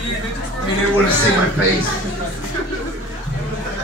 You didn't want to see my face.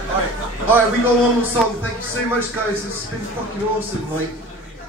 Alright, All right, we got one more song. Thank you so much, guys. It's been fucking awesome. Like,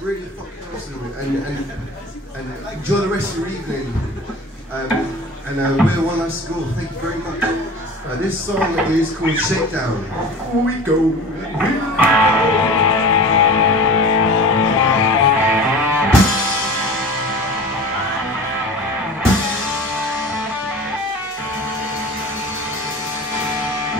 really fucking awesome. And and and enjoy the rest of your evening. Um, and uh, we're One Last Score. Thank you very much. Uh, this song is called Shakedown. Before we go.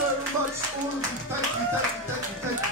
so much, all of you. Thank you, thank you, thank you, thank you.